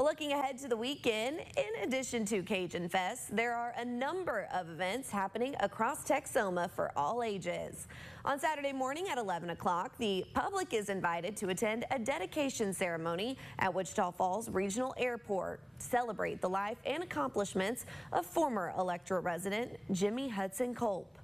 Well, looking ahead to the weekend, in addition to Cajun Fest, there are a number of events happening across Texoma for all ages. On Saturday morning at 11 o'clock, the public is invited to attend a dedication ceremony at Wichita Falls Regional Airport. To celebrate the life and accomplishments of former Electra resident Jimmy Hudson Culp.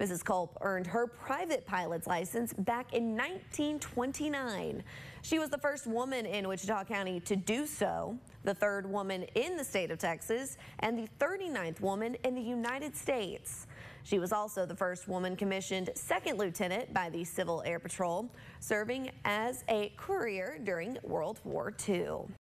Mrs. Culp earned her private pilot's license back in 1929. She was the first woman in Wichita County to do so, the third woman in the state of Texas, and the 39th woman in the United States. She was also the first woman commissioned second lieutenant by the Civil Air Patrol, serving as a courier during World War II.